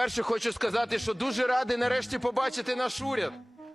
По-перше, хочу сказати, що дуже радий нарешті побачити наш уряд.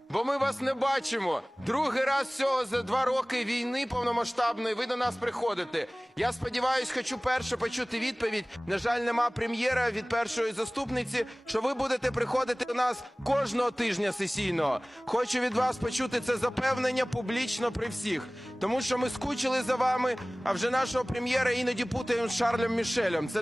Бо ми вас не бачимо. Другий раз всього за два роки війни повномасштабної ви до нас приходите. Я сподіваюся, хочу перше почути відповідь. На жаль, нема прем'єра від першої заступниці, що ви будете приходити до нас кожного тижня сесійного. Хочу від вас почути це запевнення публічно при всіх, тому що ми скучили за вами. А вже нашого прем'єра іноді путаємо з Шарлем Мішелем. Це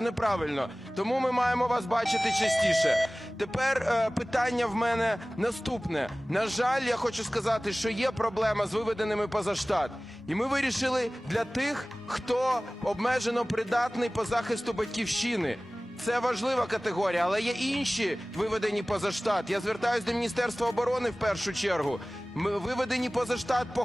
неправильно. Тому ми маємо вас бачити частіше. Тепер е, питання в мене наступне. На жаль, я хочу сказати, що є проблема з виведеними поза штат. І ми вирішили для тих, хто обмежено придатний по захисту батьківщини. Це важлива категорія, але є інші виведені поза штат. Я звертаюся до Міністерства оборони в першу чергу. Ми виведені поза штат по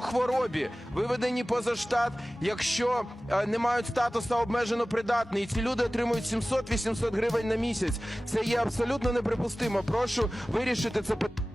хворобі, виведені поза штат, якщо е, не мають статусу обмежено придатний. І ці люди отримують 700-800 гривень на місяць. Це є абсолютно неприпустимо. Прошу вирішити це питання.